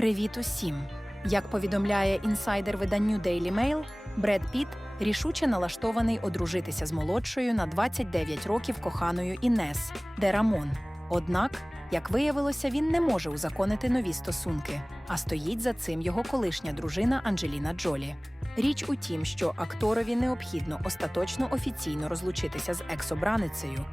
Привіт усім! Як повідомляє інсайдер виданню Daily Mail, Бред Піт рішуче налаштований одружитися з молодшою на 29 років коханою Інес де Рамон. Однак, як виявилося, він не може узаконити нові стосунки, а стоїть за цим його колишня дружина Анджеліна Джолі. Річ у тім, що акторові необхідно остаточно офіційно розлучитися з екс-обраницею,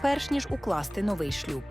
перш ніж укласти новий шлюб.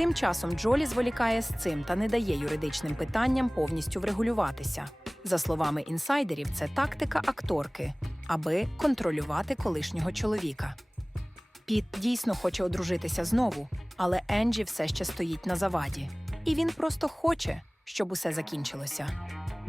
Тим часом Джолі зволікає з цим та не дає юридичним питанням повністю врегулюватися. За словами інсайдерів, це тактика акторки, аби контролювати колишнього чоловіка. Піт дійсно хоче одружитися знову, але Енджі все ще стоїть на заваді. І він просто хоче, щоб усе закінчилося.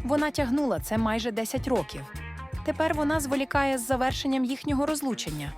Вона тягнула це майже 10 років. Тепер вона зволікає з завершенням їхнього розлучення,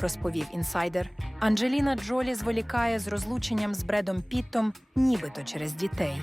розповів інсайдер. Анджеліна Джолі зволікає з розлученням з Бредом Піттом, нібито через дітей.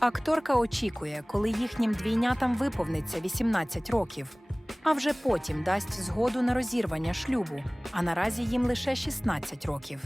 Акторка очікує, коли їхнім двійнятам виповниться 18 років, а вже потім дасть згоду на розірвання шлюбу, а наразі їм лише 16 років.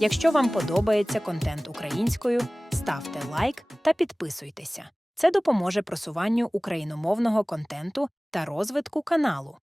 Якщо вам подобається контент українською, ставте лайк та підписуйтеся. Це допоможе просуванню україномовного контенту та розвитку каналу.